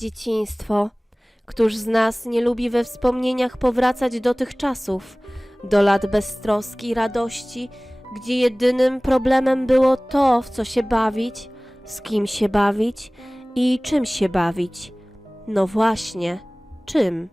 Dzieciństwo. Któż z nas nie lubi we wspomnieniach powracać do tych czasów, do lat beztroski i radości, gdzie jedynym problemem było to, w co się bawić, z kim się bawić i czym się bawić. No właśnie, czym?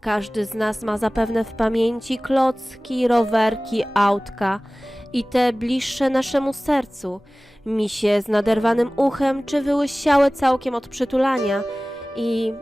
Każdy z nas ma zapewne w pamięci klocki, rowerki, autka i te bliższe naszemu sercu, misie z naderwanym uchem czy wyłysiałe całkiem od przytulania i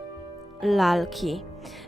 lalki.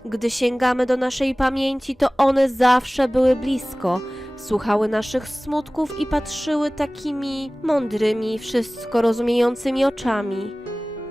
Gdy sięgamy do naszej pamięci, to one zawsze były blisko, słuchały naszych smutków i patrzyły takimi mądrymi, wszystko rozumiejącymi oczami.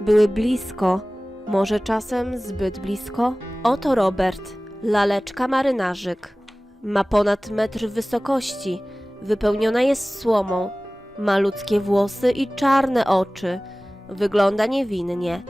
Były blisko, może czasem zbyt blisko. Oto Robert, laleczka marynarzyk. Ma ponad metr wysokości, wypełniona jest słomą. Ma ludzkie włosy i czarne oczy. Wygląda niewinnie.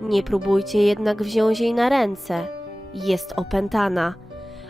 Nie próbujcie jednak wziąć jej na ręce. Jest opętana.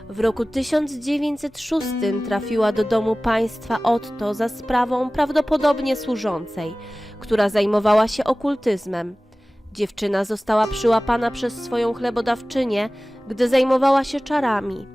W roku 1906 trafiła do domu państwa Otto za sprawą prawdopodobnie służącej, która zajmowała się okultyzmem. Dziewczyna została przyłapana przez swoją chlebodawczynię, gdy zajmowała się czarami.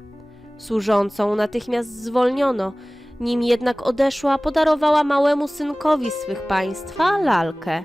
Służącą natychmiast zwolniono, nim jednak odeszła, podarowała małemu synkowi swych państwa lalkę.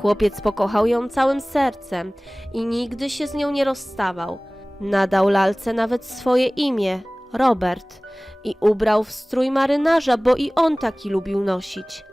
Chłopiec pokochał ją całym sercem i nigdy się z nią nie rozstawał. Nadał lalce nawet swoje imię Robert i ubrał w strój marynarza, bo i on taki lubił nosić.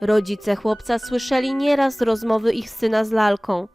Rodzice chłopca słyszeli nieraz rozmowy ich syna z lalką.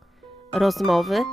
Rozmowy?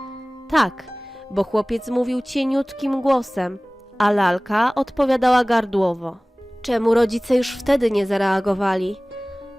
Tak, bo chłopiec mówił cieniutkim głosem, a lalka odpowiadała gardłowo. Czemu rodzice już wtedy nie zareagowali?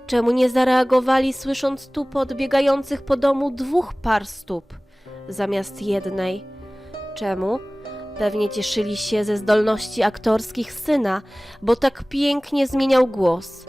Czemu nie zareagowali, słysząc tupot biegających po domu dwóch par stóp zamiast jednej? Czemu? Pewnie cieszyli się ze zdolności aktorskich syna, bo tak pięknie zmieniał głos.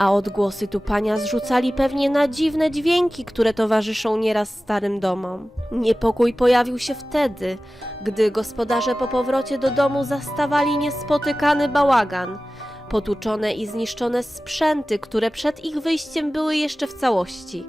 A odgłosy tupania zrzucali pewnie na dziwne dźwięki, które towarzyszą nieraz starym domom. Niepokój pojawił się wtedy, gdy gospodarze po powrocie do domu zastawali niespotykany bałagan – potłuczone i zniszczone sprzęty, które przed ich wyjściem były jeszcze w całości.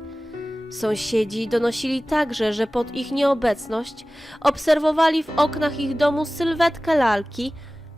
Sąsiedzi donosili także, że pod ich nieobecność obserwowali w oknach ich domu sylwetkę lalki,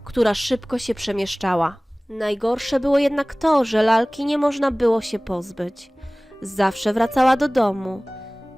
która szybko się przemieszczała. Najgorsze było jednak to, że lalki nie można było się pozbyć. Zawsze wracała do domu.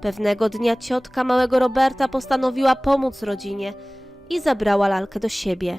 Pewnego dnia ciotka małego Roberta postanowiła pomóc rodzinie i zabrała lalkę do siebie.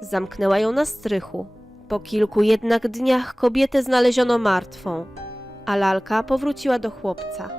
Zamknęła ją na strychu. Po kilku jednak dniach kobietę znaleziono martwą, a lalka powróciła do chłopca.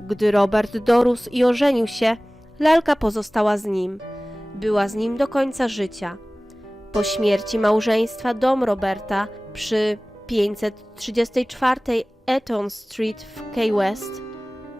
Gdy Robert dorósł i ożenił się, lalka pozostała z nim. Była z nim do końca życia. Po śmierci małżeństwa dom Roberta przy 534 Eton Street w Key West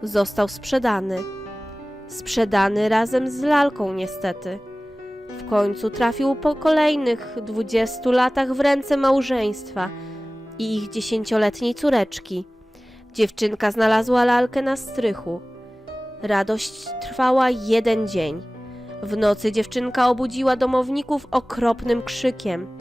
został sprzedany. Sprzedany razem z lalką niestety. W końcu trafił po kolejnych 20 latach w ręce małżeństwa i ich dziesięcioletniej córeczki. Dziewczynka znalazła lalkę na strychu. Radość trwała jeden dzień. W nocy dziewczynka obudziła domowników okropnym krzykiem.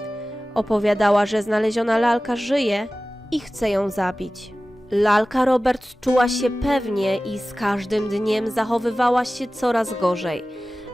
Opowiadała, że znaleziona lalka żyje i chce ją zabić. Lalka Robert czuła się pewnie i z każdym dniem zachowywała się coraz gorzej.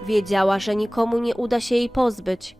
Wiedziała, że nikomu nie uda się jej pozbyć.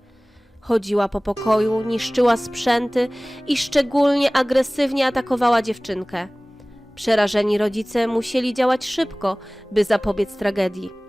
Chodziła po pokoju, niszczyła sprzęty i szczególnie agresywnie atakowała dziewczynkę. Przerażeni rodzice musieli działać szybko, by zapobiec tragedii.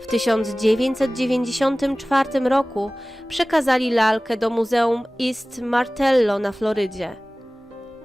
W 1994 roku przekazali lalkę do Muzeum East Martello na Florydzie.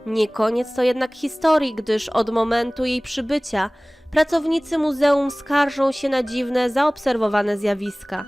Nie koniec to jednak historii, gdyż od momentu jej przybycia pracownicy muzeum skarżą się na dziwne, zaobserwowane zjawiska.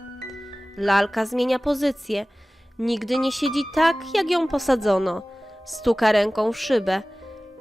Lalka zmienia pozycję, nigdy nie siedzi tak, jak ją posadzono. Stuka ręką w szybę.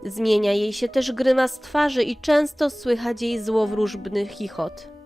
Zmienia jej się też grymas twarzy i często słychać jej złowróżbny chichot.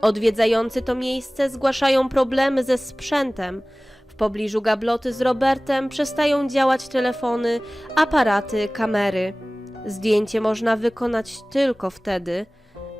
Odwiedzający to miejsce zgłaszają problemy ze sprzętem. W pobliżu gabloty z Robertem przestają działać telefony, aparaty, kamery. Zdjęcie można wykonać tylko wtedy,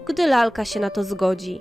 gdy lalka się na to zgodzi.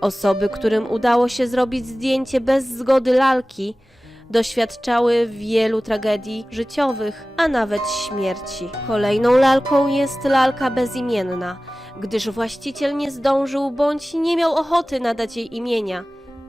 Osoby, którym udało się zrobić zdjęcie bez zgody lalki, Doświadczały wielu tragedii życiowych, a nawet śmierci. Kolejną lalką jest lalka bezimienna, gdyż właściciel nie zdążył bądź nie miał ochoty nadać jej imienia.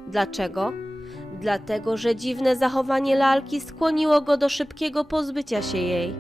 Dlaczego? Dlatego, że dziwne zachowanie lalki skłoniło go do szybkiego pozbycia się jej.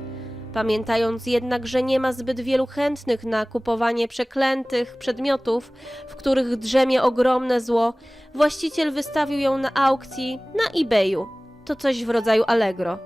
Pamiętając jednak, że nie ma zbyt wielu chętnych na kupowanie przeklętych przedmiotów, w których drzemie ogromne zło, właściciel wystawił ją na aukcji na eBayu. To coś w rodzaju Allegro.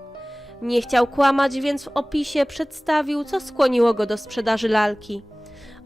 Nie chciał kłamać, więc w opisie przedstawił, co skłoniło go do sprzedaży lalki.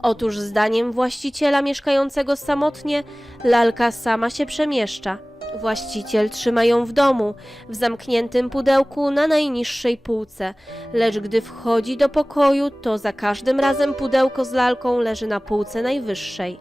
Otóż zdaniem właściciela mieszkającego samotnie, lalka sama się przemieszcza. Właściciel trzyma ją w domu, w zamkniętym pudełku na najniższej półce, lecz gdy wchodzi do pokoju, to za każdym razem pudełko z lalką leży na półce najwyższej.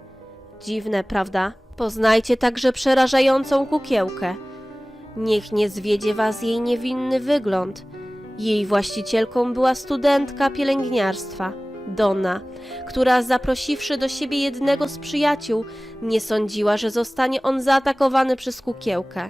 Dziwne, prawda? Poznajcie także przerażającą kukiełkę. Niech nie zwiedzie was jej niewinny wygląd. Jej właścicielką była studentka pielęgniarstwa, Donna, która zaprosiwszy do siebie jednego z przyjaciół, nie sądziła, że zostanie on zaatakowany przez kukiełkę.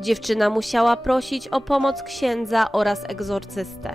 Dziewczyna musiała prosić o pomoc księdza oraz egzorcystę.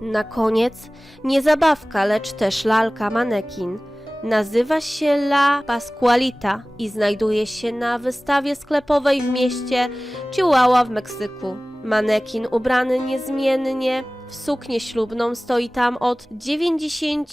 Na koniec nie zabawka, lecz też lalka manekin. Nazywa się La Pascualita i znajduje się na wystawie sklepowej w mieście Chihuahua w Meksyku. Manekin ubrany niezmiennie w suknię ślubną stoi tam od 90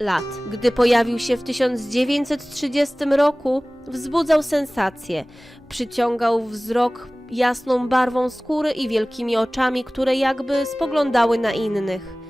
lat. Gdy pojawił się w 1930 roku, wzbudzał sensację. Przyciągał wzrok jasną barwą skóry i wielkimi oczami, które jakby spoglądały na innych.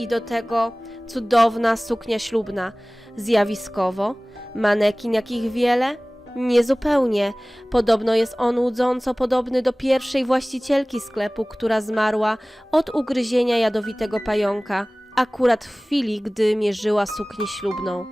I do tego cudowna suknia ślubna. Zjawiskowo, manekin jakich wiele? Niezupełnie. Podobno jest on łudząco podobny do pierwszej właścicielki sklepu, która zmarła od ugryzienia jadowitego pająka, akurat w chwili, gdy mierzyła suknię ślubną.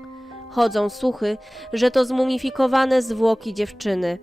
Chodzą słuchy, że to zmumifikowane zwłoki dziewczyny.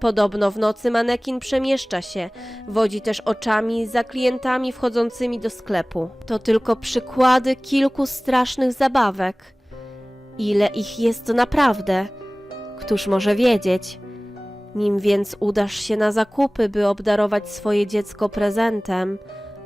Podobno w nocy manekin przemieszcza się, wodzi też oczami za klientami wchodzącymi do sklepu. To tylko przykłady kilku strasznych zabawek. Ile ich jest naprawdę? Któż może wiedzieć? Nim więc udasz się na zakupy, by obdarować swoje dziecko prezentem,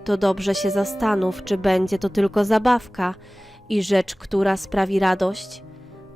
to dobrze się zastanów, czy będzie to tylko zabawka i rzecz, która sprawi radość,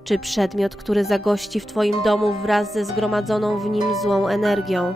czy przedmiot, który zagości w Twoim domu wraz ze zgromadzoną w nim złą energią,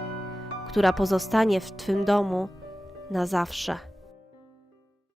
która pozostanie w Twym domu na zawsze.